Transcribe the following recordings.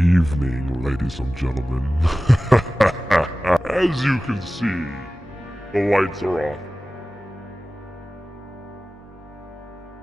evening, ladies and gentlemen. As you can see, the lights are off.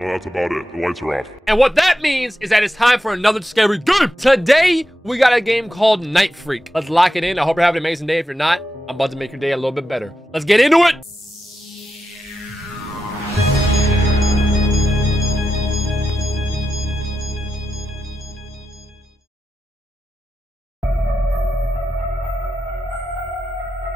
Well, that's about it. The lights are off. And what that means is that it's time for another scary game. Today, we got a game called Night Freak. Let's lock it in. I hope you're having an amazing day. If you're not, I'm about to make your day a little bit better. Let's get into it.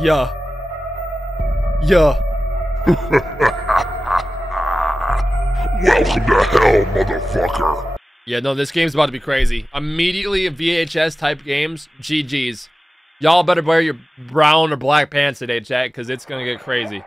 Yeah. Yeah. Welcome to hell, motherfucker. Yeah, no, this game's about to be crazy. Immediately VHS type games, GG's. Y'all better wear your brown or black pants today, chat, because it's gonna get crazy.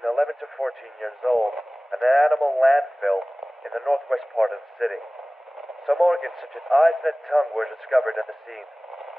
Between 11 to 14 years old in an animal landfill in the northwest part of the city. Some organs such as eyes and tongue were discovered at the scene,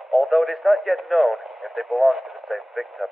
although it is not yet known if they belong to the same victim.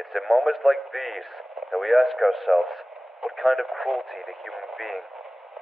It's in moments like these that we ask ourselves what kind of cruelty the human being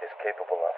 is capable of.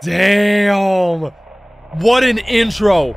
Damn! What an intro!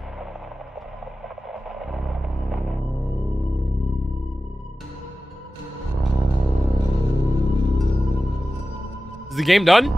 Is the game done?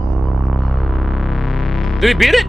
Did we beat it?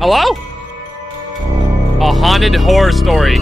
Hello? A haunted horror story.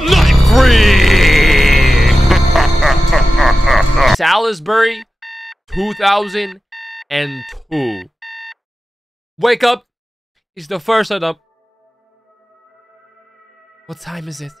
Night Freak! Salisbury, 2002. Wake up. It's the first them. What time is it?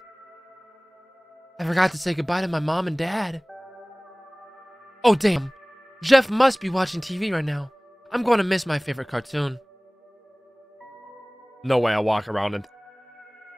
I forgot to say goodbye to my mom and dad. Oh, damn. Jeff must be watching TV right now. I'm going to miss my favorite cartoon. No way I walk around it.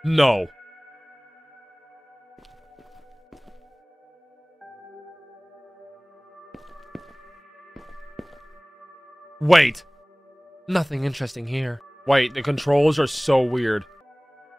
No. Wait. Nothing interesting here. Wait, the controls are so weird.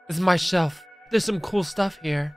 This is my shelf. There's some cool stuff here.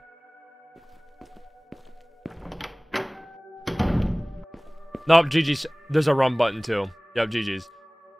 Nope, GG's. There's a rum button too. Yep, GG's.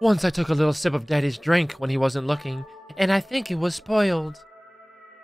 Once I took a little sip of Daddy's drink when he wasn't looking, and I think it was spoiled.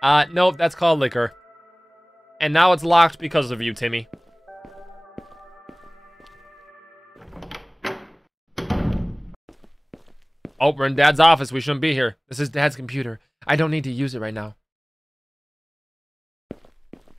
Uh, nope, that's called liquor. And now it's locked because of you, Timmy. Oh, we're in Dad's office. We shouldn't be here. This is Dad's computer. I don't need to use it right now.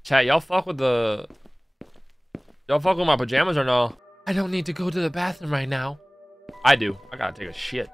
Chat, y'all fuck with the... Y'all fuck with my pajamas or no? I don't need to go to the bathroom right now. I do. I gotta take a shit.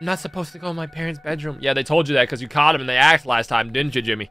I'm not supposed to go in my parents' bedroom. Yeah, they told you that because you caught him in the act last time, didn't you, Jimmy?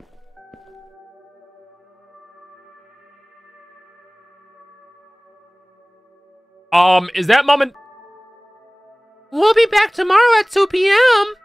Um, is that mom and... We'll be back tomorrow at 2 p.m.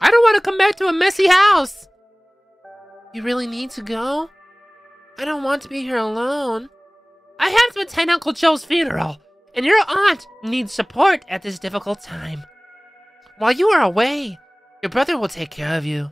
I don't want to come back to a messy house. You really need to go? I don't want to be here alone. I have to attend Uncle Joe's funeral, and your aunt needs support at this difficult time. While you are away, your brother will take care of you.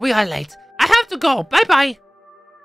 We are late. I have to go. Bye-bye.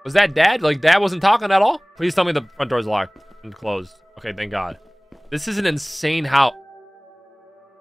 Was that Dad? Like, Dad wasn't talking at all? Please tell me the front door's locked and closed. Okay, thank God. This is an insane house.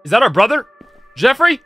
Is that our brother? Jeffrey?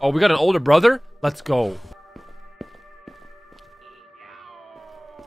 Oh, we got an older brother? Let's go.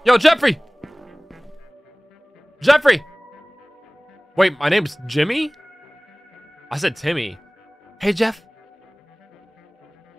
Yo, Jeffrey! Jeffrey! Wait, my name's Jimmy? I said Timmy. Hey, Jeff.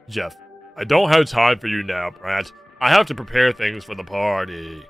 Jeff, I don't have time for you now, Brad. I have to prepare things for the party.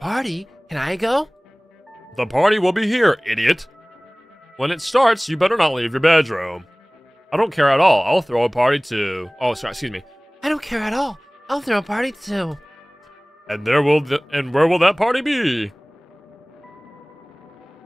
Party? Can I go? The party will be here, idiot. When it starts, you better not leave your bedroom. I don't care at all. I'll throw a party too. Oh, sorry, excuse me. I don't care at all. I'll throw a party too. And there will th and where will that party be?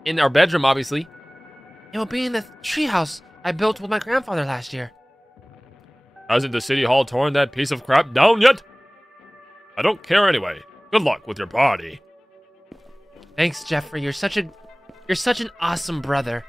In our bedroom, obviously. It will be in the treehouse I built with my grandfather last year. Hasn't the city hall torn that piece of crap down yet? I don't care anyway. Good luck with your party. Thanks, Jeffrey. You're such a you're such an awesome brother.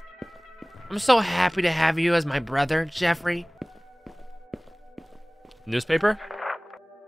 I'm so happy to have you as my brother, Jeffrey. Newspaper?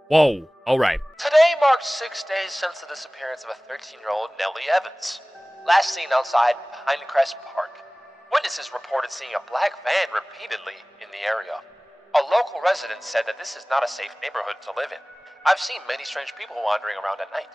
Whoa, alright. Today marked six days since the disappearance of a 13 year old Nellie Evans. Last seen outside Pinecrest Park. Witnesses reported seeing a black van repeatedly in the area. A local resident said that this is not a safe neighborhood to live in. I've seen many strange people wandering around at night.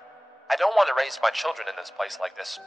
I don't want to raise my children in this place like this.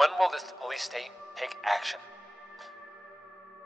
When will this police state take action?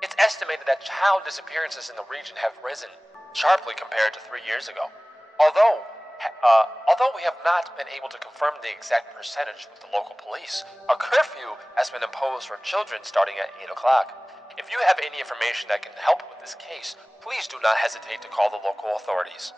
It's estimated that child disappearances in the region have risen sharply compared to three years ago. Although, uh, although we have not been able to confirm the exact percentage with the local police, a curfew has been imposed for children starting at 8 o'clock. If you have any information that can help with this case, please do not hesitate to call the local authorities.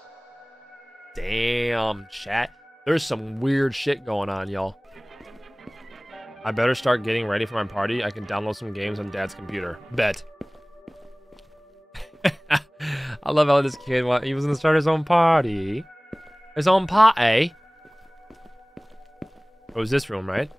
Damn, chat. There's some weird shit going on, y'all. I better start getting ready for my party. I can download some games on dad's computer. Bet. I love how this kid he was gonna start his own party. His own party. Oh, it was this room, right?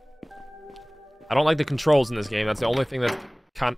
I don't like the controls in this game. That's the only thing that con-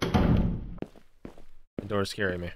The door's scaring me.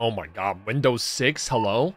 Oh my god, Windows 6, hello?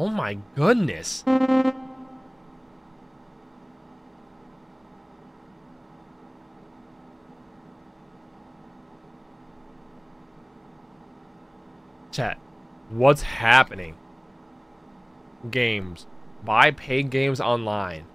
Oh my goodness. Chat, what's happening? Games. Buy paid games online.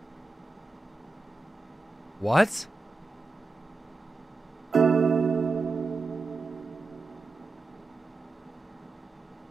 What?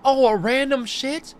Oh, a random shit?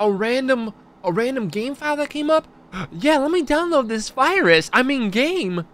A random a random game file that came up? Yeah, let me download this virus. I mean game.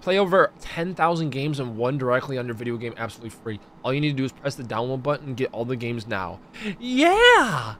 Play over 10,000 games and one directly on your video game absolutely free. All you need to do is press the download button and get all the games now. Yeah!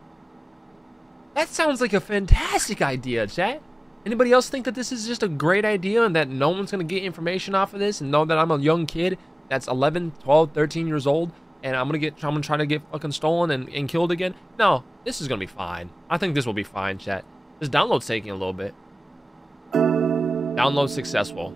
That sounds like a fantastic idea, chat. Anybody else think that this is just a great idea and that no one's going to get information off of this and know that I'm a young kid that's 11, 12, 13 years old and I'm to get I'm to try to get fucking stolen and, and killed again? No, this is to be fine. I think this will be fine, chat. This download's taking a little bit. Download successful.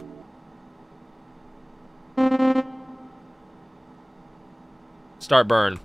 Start burn.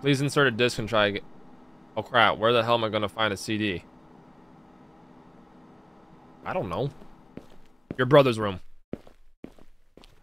Please insert a disc and try again. Oh crap, where the hell am I gonna find a CD? I don't know. Your brother's room.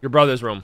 Your brother's room.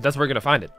But that's where we're gonna find it.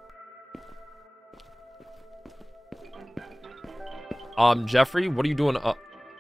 Um, Jeffrey, what are you doing? Uh,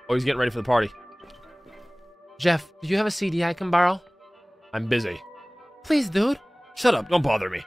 oh, he's getting ready for the party. Jeff, do you have a CD I can borrow? I'm busy. Please, dude. Shut up, don't bother me.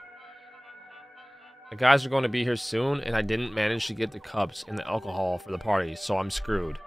The guys are going to be here soon, and I didn't manage to get the cups and the alcohol for the party, so I'm screwed.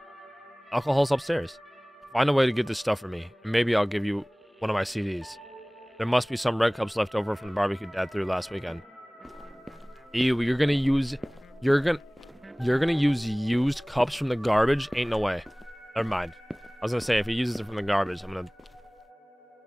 Alcohol's upstairs. Find a way to get this stuff for me, and maybe I'll give you one of my CDs. There must be some red cups left over from the barbecue dad threw last weekend. Ew, you're gonna use... You're gonna... You're gonna use used cups from the garbage? Ain't no way. Never mind. I was gonna say, if he uses it from the garbage, I'm gonna...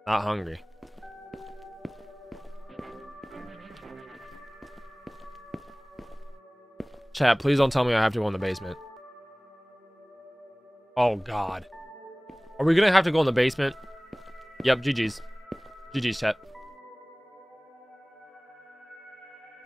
Not hungry. Chat, please don't tell me I have to go in the basement. Oh, God. Are we gonna have to go in the basement? Yep, GG's. GG's, chat.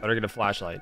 Better get a flashlight.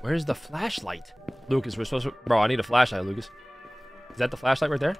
Where's the flashlight? Lucas, we're supposed to... Bro, I need a flashlight, Lucas. Is that the flashlight right there?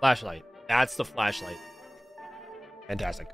Flashlight. That's the flashlight. Fantastic.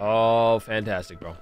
Oh, fantastic, bro.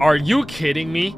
Are you kidding me?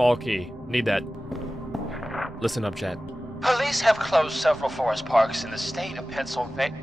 Small key. Need that. Listen up, chat. Police have closed several forest parks in the state of Pennsylvania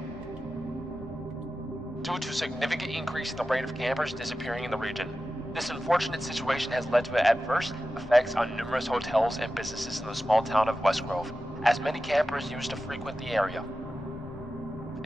due to significant increase in the rate of campers disappearing in the region. This unfortunate situation has led to adverse effects on numerous hotels and businesses in the small town of West Grove. as many campers used to frequent the area.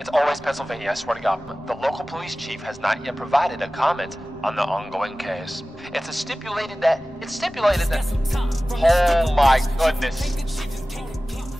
It's always Pennsylvania, I swear to God. The local police chief has not yet provided a comment on the ongoing case. It's stipulated that it's stipulated that Oh my goodness.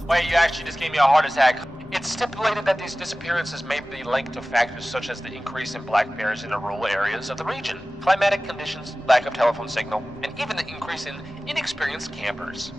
Wait, you actually just gave me a heart attack. It's stipulated that these disappearances may be linked to factors such as the increase in black bears in the rural areas of the region, climatic conditions, lack of telephone signal, and even the increase in inexperienced campers.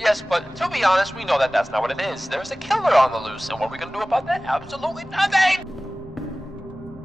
Yes, but to be honest, we know that that's not what it is. There's a killer on the loose, and what are we gonna do about that? Absolutely nothing!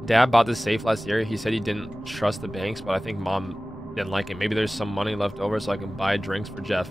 Dad bought this safe last year. He said he didn't trust the banks, but I think mom didn't like it. Maybe there's some money left over so I can buy drinks for Jeff.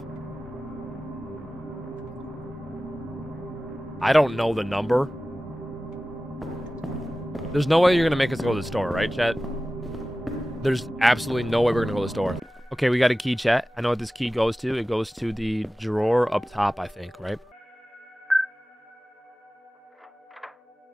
I don't know the number. There's no way you're to make us go to the store, right, chat? There's absolutely no way we're to go to the store. Okay, we got a key, chat. I know what this key goes to. It goes to the drawer up top, I think, right?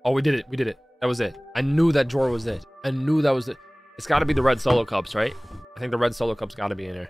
Oh, we did it. We did it. That was it. I knew that drawer was it. I knew that was it. It's got to be the red solo cups, right? I think the red solo cups got to be in here.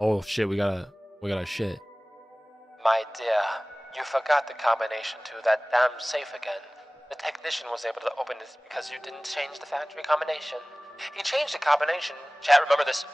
Oh shit, we got a we got a shit. My dear, you forgot the combination to that damn safe again. The technician was able to open it because you didn't change the factory combination. He changed the combination. Chat, remember this.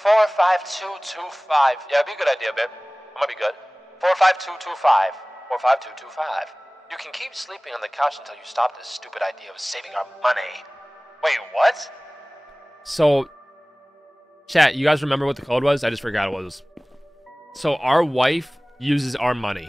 45225. Yeah, it'd be a good idea, babe. It might be good. 45225. 45225. You can keep sleeping on the couch until you stop this stupid idea of saving our money. Wait, what? So, chat, you guys remember what the code was? I just forgot what it was. So our wife uses our money.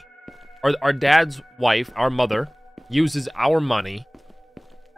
Our, our dad's wife, our mother, uses our money.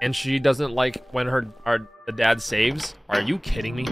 And she doesn't like when her our the dad saves. Are you kidding me?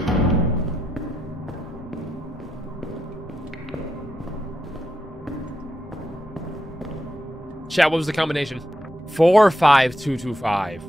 Chat, what was the combination? Four five two two five.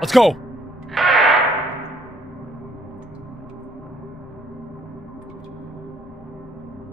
Let's go.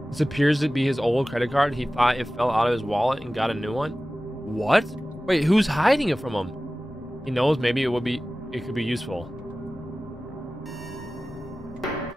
This appears to be his old credit card. He thought it fell out of his wallet and got a new one. What? Wait, who's hiding it from him? He knows maybe it would be it could be useful.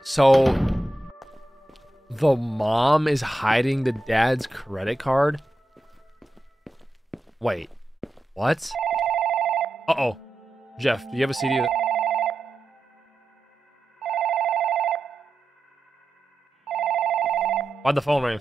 So the mom is hiding the dad's credit card? Wait. What? Uh-oh. Jeff, do you have a CD? Why'd the phone ring?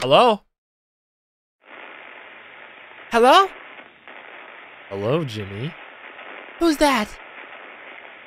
Hello? Hello? Hello, Jimmy. Who's that?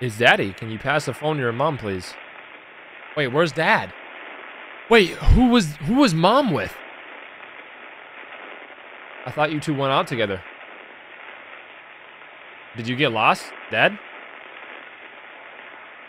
Is Daddy. Can you pass the phone to your mom, please? Wait, where's Dad? Wait, who was who was Mom with? I thought you two went out together. Did you get lost, Dad?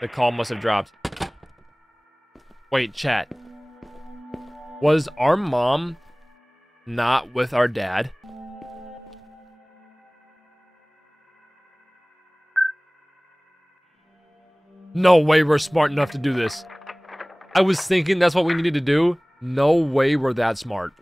The call must have dropped. Wait, chat. Was our mom not with our dad? No way we're smart enough to do this. I was thinking that's what we needed to do. No way we're that smart.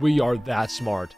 We are that smart.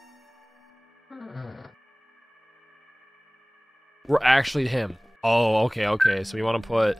We're actually him. Oh, okay, okay. So we want to put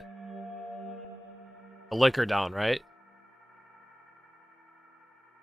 a liquor down, right?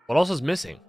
What else is missing?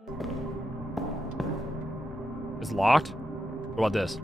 It's locked? What about this?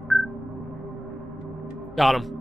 Got him.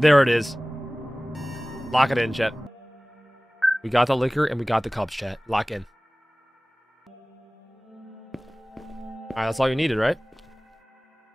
There it is. Lock it in, chat. We got the liquor and we got the cups, chat. Lock in. Alright, that's all you needed, right?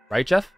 Right, Jeff?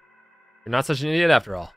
You're not such an idiot after all.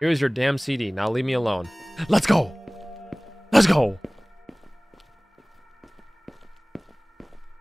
Here's your damn CD. Now leave me alone. Let's go! Let's go!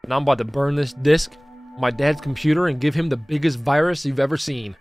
Now I'm about to burn this disk on my dad's computer and give him the biggest virus you've ever seen.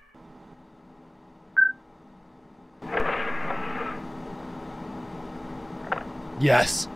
Yes.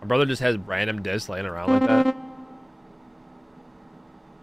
My brother just has random discs laying around like that.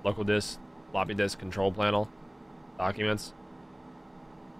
Local disk, floppy disk, control panel, documents.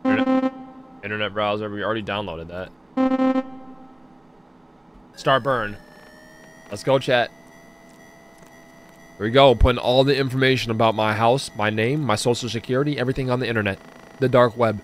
Internet, Internet browser. We already downloaded that. Start burn. Let's go, chat. Here we go. Putting all the information about my house, my name, my social security, everything on the internet. The dark web.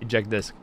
Eject disk.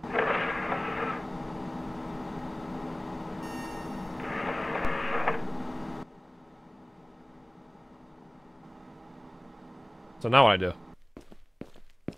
So now what I do?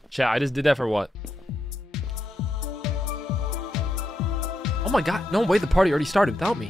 Chat, I just did that for what? Oh my god, no way, the party already started without me.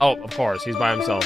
Oh, of course, he's by himself.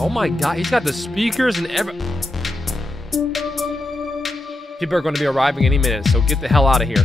Oh my god, he's got the speakers and every... People are going to be arriving any minute, so get the hell out of here.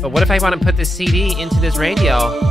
But what if I want to put the CD into this radio?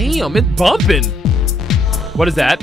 Damn, it's bumping. What is that?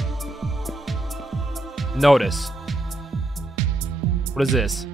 Notice. What is this?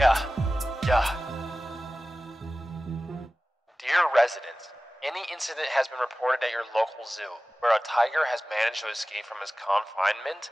Yeah, yeah. Dear residents, any incident has been reported at your local zoo where a tiger has managed to escape from his confinement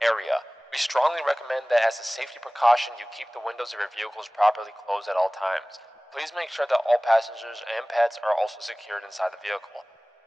area. We strongly recommend that as a safety precaution you keep the windows of your vehicles properly closed at all times. Please make sure that all passengers and pets are also secured inside the vehicle.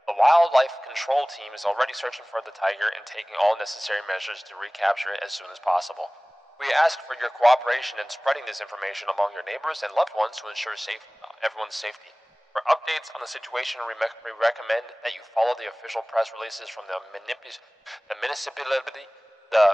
The wildlife control team is already searching for the tiger and taking all necessary measures to recapture it as soon as possible. We ask for your cooperation in spreading this information among your neighbors and loved ones to ensure safe, uh, everyone's safety. For updates on the situation, we, recommend that you follow the official press releases from the, the municipality, the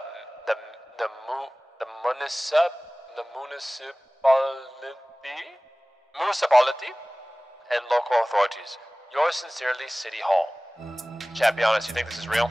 the the mu- the municip the municipality municipality and local authorities. Yours sincerely, City Hall. Chat, be honest. You think this is real?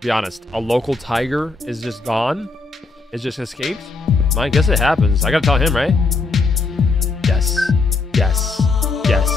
Be honest, a local tiger is just gone? It just escaped? I guess it happens. I gotta tell him, right? Yes. Yes. Yes.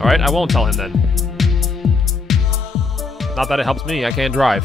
Alright, I won't tell him then. Not that it helps me, I can't drive.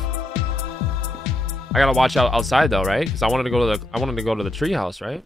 I gotta watch out outside though, right? Because I wanted to go to the I wanted to go to the treehouse, right?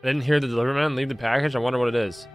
I didn't hear the delivery man leave the package. I wonder what it is.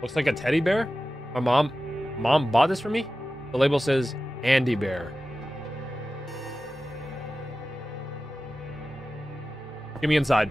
Looks like a teddy bear. My mom, mom bought this for me. The label says Andy Bear. Get me inside.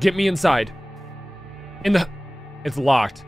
Get me inside. In the... It's locked.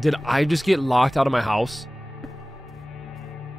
Did I just get locked out of my house?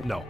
No.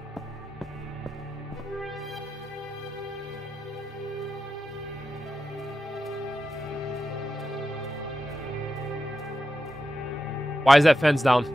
Why is that fence down?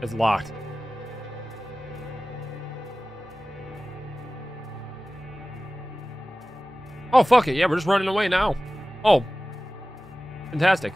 It's locked. Oh, fuck it. Yeah, we're just running away now. Oh. Fantastic.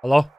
Hello?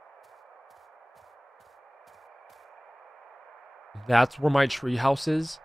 That's where my treehouse is?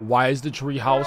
Why is the treehouse?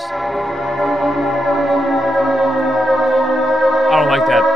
I don't like that.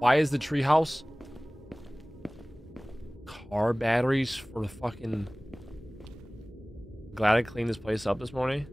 Why is the treehouse? Car batteries for the fucking... Glad I cleaned this place up this morning.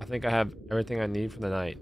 I think I have everything I need for the night.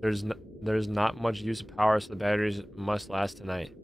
There's n there's not much use of power, so the batteries must last tonight.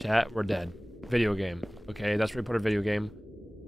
Chat, we're dead. Video game. Okay, that's where we put a video game.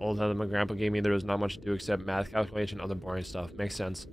Old time my grandpa gave me, there was not much to do except math calculation, and other boring stuff. Makes sense.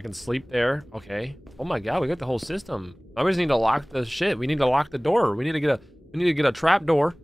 I can sleep there. Okay. Oh my god, we got the whole system. We just need to lock the shit. We need to lock the door. We need to get a we need to get a trap door.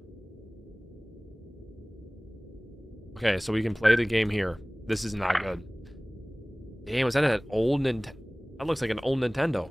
Okay, so we can play the game here. This is not good. Damn, was that an old Nintendo? That looks like an old Nintendo.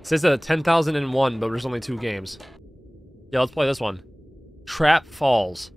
It says that 10,001, but there's only two games. Yeah, let's play this one. Trap Falls.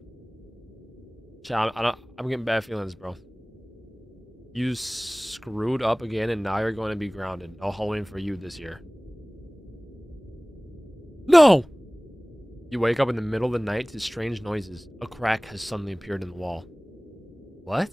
Chat, I don't, I'm getting bad feelings, bro. You screwed up again, and now you're going to be grounded. No Halloween for you this year. No! You wake up in the middle of the night to strange noises. A crack has suddenly appeared in the wall. What?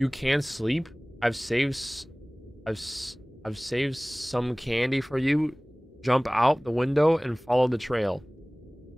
You can't sleep? I've saved I've I've saved some candy for you. Jump out the window and follow the trail.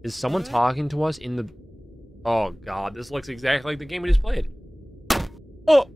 Is someone talking to us in the Oh god, this looks exactly like the game we just played. Oh.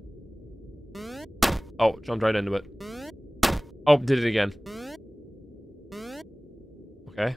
Oh, jumped right into it. Oh, did it again. Okay.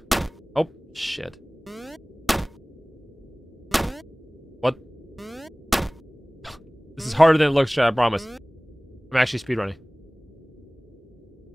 Oh, shit. What? This is harder than it looks, I promise. I'm actually speedrunning.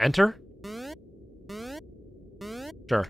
Enter? Sure.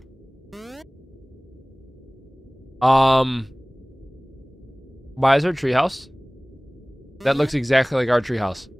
Um... Why is there a treehouse? That looks exactly like our treehouse. Chat?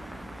Alright, it's 1204, chat. Time when the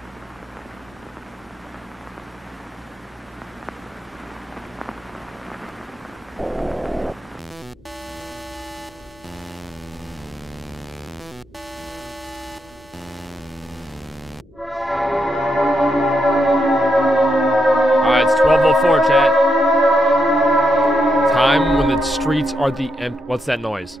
streets are the empty. What's that noise?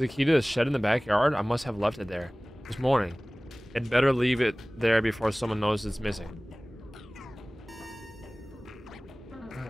The key to the shed in the backyard? I must have left it there. This morning. I'd better leave it there before someone knows it's missing.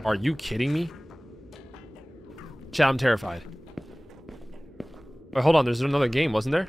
Are you kidding me? Chat, I'm terrified. Wait, hold on. There's another game, wasn't there?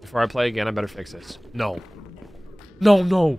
Before I play again, I better fix this. No. No, no.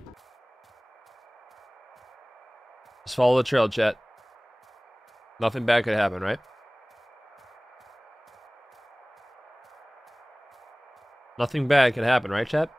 Just follow the trail, chat. Nothing bad could happen, right? Nothing bad could happen, right, chat?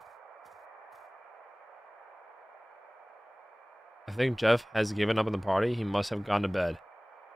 I think Jeff has given up on the party. He must have gone to bed.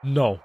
No.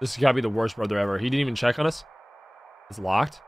This has got to be the worst brother ever. He didn't even check on us. It's locked.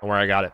Don't worry, I got it.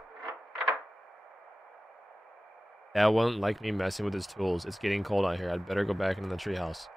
Dad won't like me messing with his tools. It's getting cold out here. I'd better go back into the treehouse.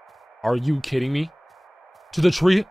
Are you kidding me? To the tree?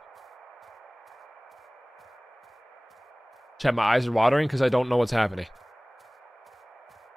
Chat, my eyes are watering because I don't know what's happening.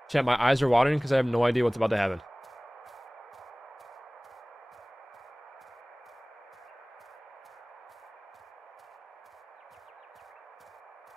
Chat, my eyes are watering because I have no idea what's about to happen.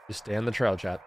Just stay on the trail, chat.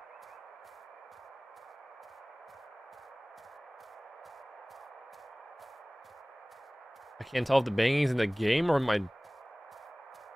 Can't tell if the banging's in the game or in my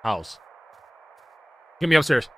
house. Get me upstairs.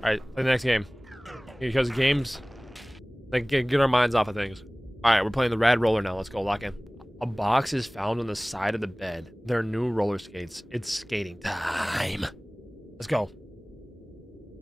Alright, play the next game. Because games, like, get, get our minds off of things. Alright, we're playing the rad roller now. Let's go, lock in. A box is found on the side of the bed. There are new roller skates. It's skating time. Let's go.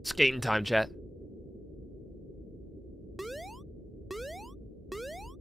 Skating time, chat.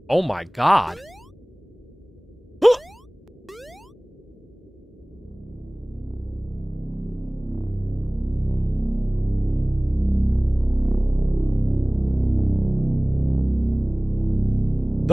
Oh my god.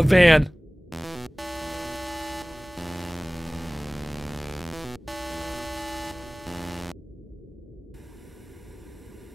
The van.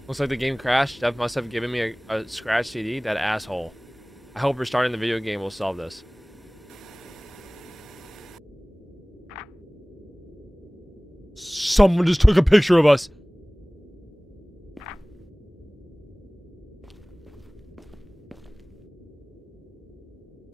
Looks like the game crashed. Jeff must have given me a, a scratch CD. That asshole. I hope restarting the video game will solve this. Someone just took a picture of us.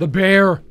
The bear.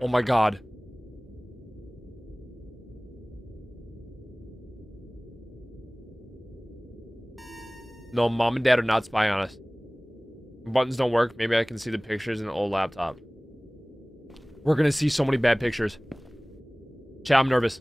Oh my god. No, mom and dad are not spying on us. Buttons don't work. Maybe I can see the pictures in the old laptop. We're gonna see so many bad pictures. Chat, I'm nervous.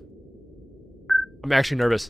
I'm actually nervous.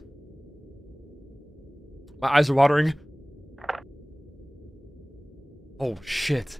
My eyes are watering. Oh, shit.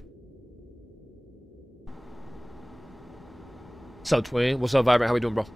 What's up, Twin? What's up, Vibrant? How we doing, bro?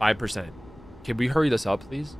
5%. Can we hurry this up, please?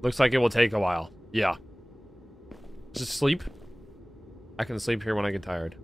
Looks like it will take a while. Yeah. Just sleep? I can sleep here when I get tired.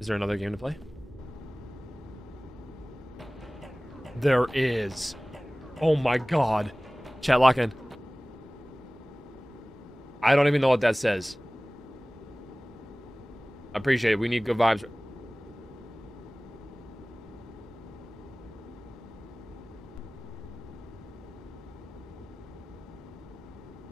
Is there another game to play? There is. Oh my god. Chat lock in. I don't even know what that says. I Appreciate it. We need good vibes.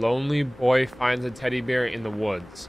Lonely boy finds a teddy bear in the woods.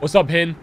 What's up, Hin?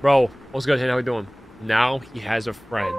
Bro, what's good? How we doing? Now he has a friend.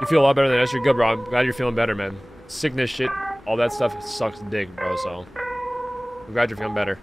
You feel a lot better than. You're good, bro. I'm glad you're feeling better, man. Sickness, shit, all that stuff sucks dick, bro, so... I'm glad you're feeling better.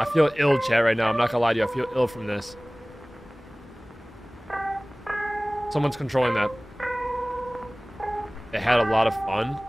I feel ill, chat, right now. I'm not gonna lie to you. I feel ill from this. Someone's controlling that. They had a lot of fun.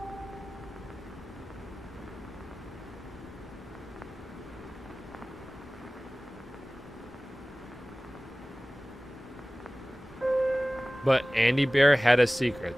But Andy Bear had a secret.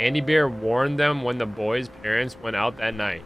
Andy Bear warned them when the boys' parents went out that night.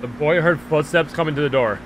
The boy heard footsteps coming to the door.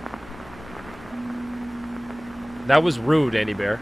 That was rude, Andy Bear.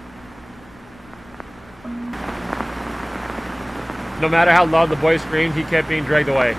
No matter how loud the boy screamed, he kept being dragged away.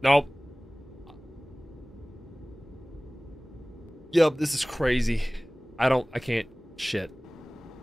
Nope. Yup, this is crazy. I don't, I can't, shit.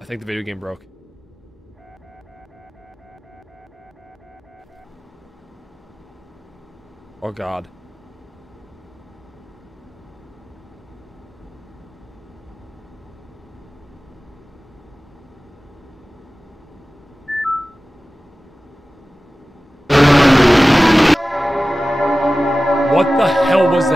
I think the video game broke. Oh god.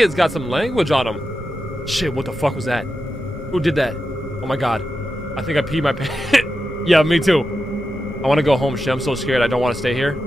Kid's got some language on him. Shit, what the fuck was that? Who did that? Oh my god. I think I peed my pants. yeah, me too. I want to go home, shit. I'm so scared. I don't want to stay here.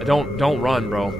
I don't, don't run, bro.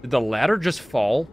Did the ladder just fall?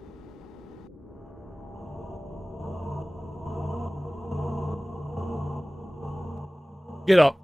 Get up.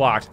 Locked.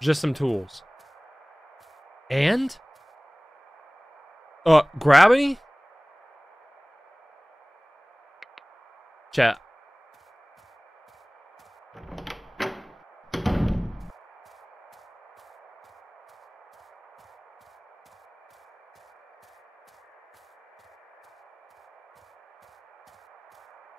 Just some tools. And? Uh, gravity? Chat.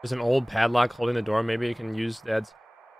There's an old padlock holding the door. Maybe you can use that.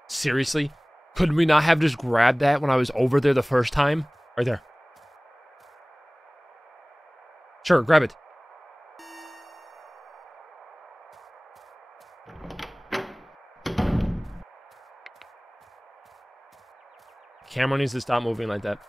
Seriously? Could we not have just grabbed that when I was over there the first time? Right there. Sure, grab it. Camera needs to stop moving like that.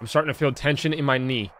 I'm starting to feel tension in my knee.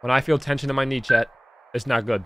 When I feel tension in my knee, chat, it's not good.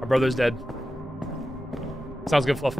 Our brother's dead. Sounds good, Fluff.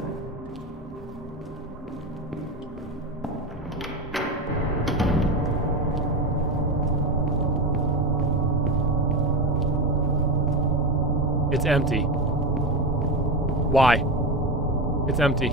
It's empty. Why? It's empty.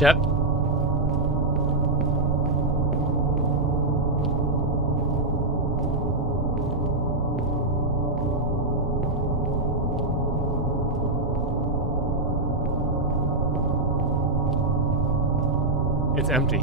Jet? It's empty.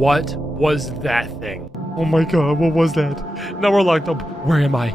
What was that thing? Oh my god, what was that? Now we're locked up. Where am I?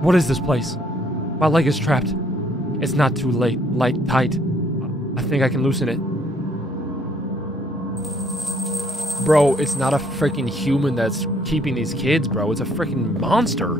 What is this place? My leg is trapped. It's not too late. Light tight. I think I can loosen it. Bro, it's not a freaking human that's keeping these kids, bro. It's a freaking monster.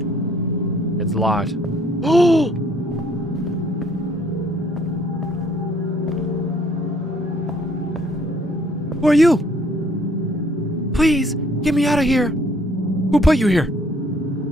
It's locked. Oh! Who are you? Please, get me out of here. Who put you here?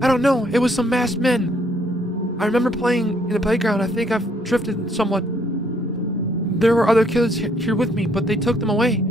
I don't know. It was some masked men. I remember playing in the playground. I think I've drifted somewhat. There were other kids here with me, but they took them away.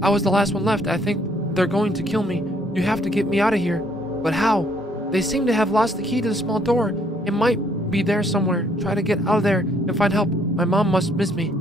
I was the last one left. I think they're going to kill me. You have to get me out of here. But how? They seem to have lost the key to the small door. It might be there somewhere. Try to get out of there and find help. My mom must miss me.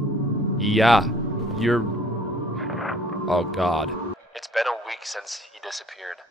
Yeah, you're. Oh, God. It's been a week since he disappeared,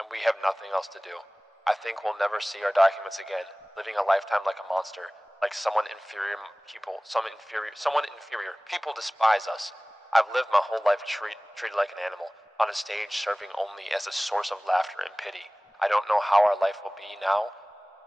and we have nothing else to do. I think we'll never see our documents again, living a lifetime like a monster, like someone inferior people, some inferior, someone inferior. People despise us. I've lived my whole life treat, treated like an animal, on a stage serving only as a source of laughter and pity. I don't know how our life will be now.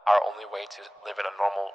Our only way to live in a normal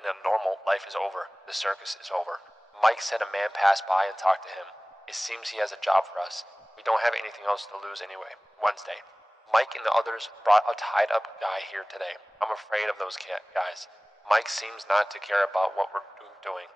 in a normal life is over. The circus is over. Mike said a man passed by and talked to him. It seems he has a job for us. We don't have anything else to lose anyway. Wednesday. Mike and the others brought a tied up guy here today. I'm afraid of those guys. Mike seems not to care about what we're doing.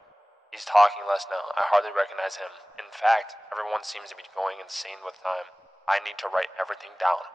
He's talking less now. I hardly recognize him. In fact, everyone seems to be going insane with time. I need to write everything down.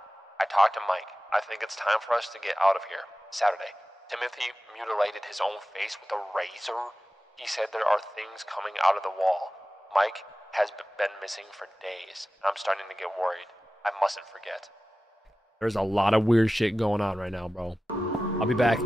I talked to Mike. I think it's time for us to get out of here. Saturday. Timothy mutilated his own face with a razor. He said there are things coming out of the wall. Mike has been missing for days. I'm starting to get worried. I mustn't forget. There's a lot of weird shit going on right now, bro. I'll be back.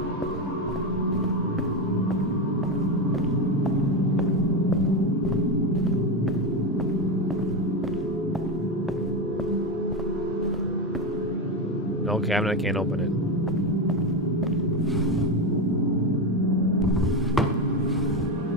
Cabinet, I can't open it.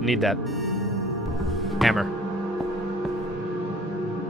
Need that. Hammer.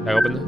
Can I open it?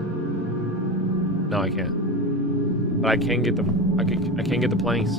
No, I can't. But I can get the I can I can get the planks.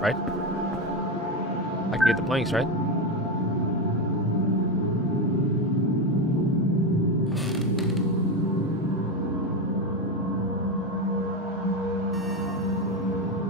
Right? I can get the planks, right?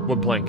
Wood plank.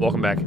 Welcome back.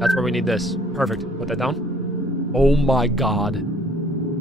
That's where we need this. Perfect. Put that down. Oh my god.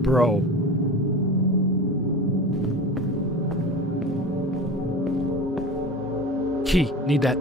Bro. Key. Need that.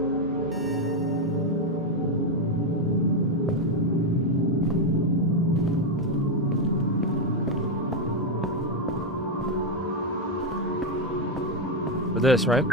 For this, right?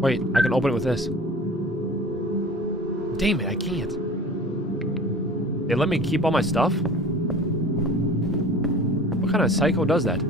Wait, I can open it with this. Damn it, I can't. They let me keep all my stuff? What kind of psycho does that?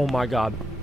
Oh my god.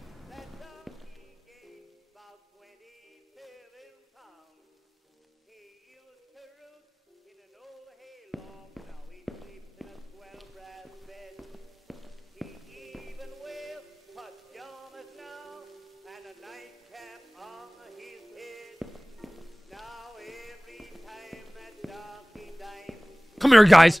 Guys.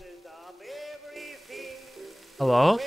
Hello?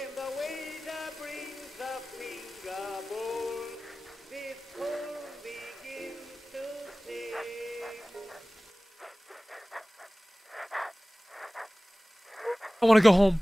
I want to go home.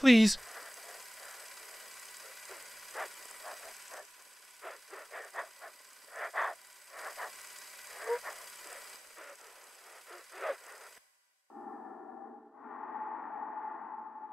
Please.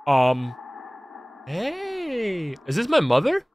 Um. Hey, is this my mother?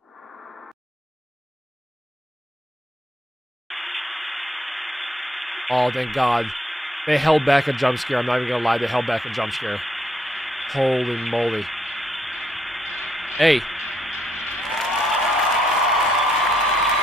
Oh, thank God. They held back a jump scare. I'm not even gonna lie. They held back a jump scare. Holy moly. Hey.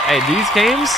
Hey, these games,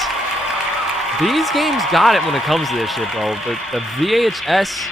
these games got it when it comes to this shit, bro. The, the VHS,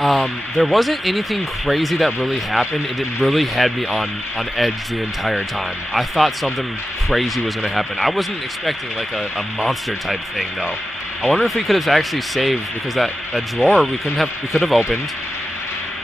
um, there wasn't anything crazy that really happened. It really had me on on edge the entire time. I thought something crazy was gonna happen. I wasn't expecting like a, a monster type thing though. I wonder if we could have actually saved because that, that drawer we couldn't have we could have opened.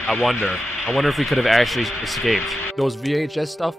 I wonder. I wonder if we could have actually escaped. Those VHS stuff,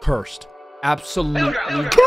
cursed. Absolutely. I just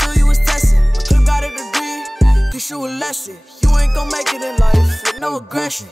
pull teach you a lesson. You ain't gon' make it in life with no aggression.